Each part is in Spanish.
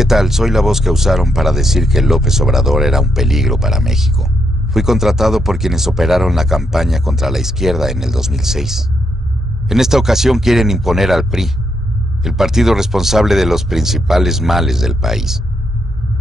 ¿Qué tal? Soy la voz que usaron para decir que López Obrador era un peligro para México. Fui contratado por quienes operaron la campaña contra la izquierda en el 2006. En esta ocasión quieren imponer al PRI, el partido responsable de los principales males del país.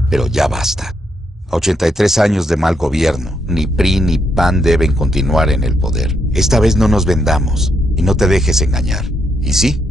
Pero ya basta. A 83 años de mal gobierno, ni PRI ni PAN deben continuar en el poder. Esta vez no nos vendamos y no te dejes engañar. Y sí,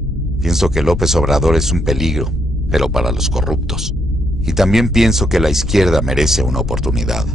pienso que López Obrador es un peligro, pero para los corruptos. Y también pienso que la izquierda merece una oportunidad.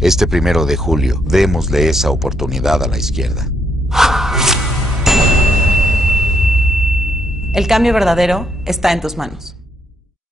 Este primero de julio, démosle esa oportunidad a la izquierda. El cambio verdadero está en tus manos.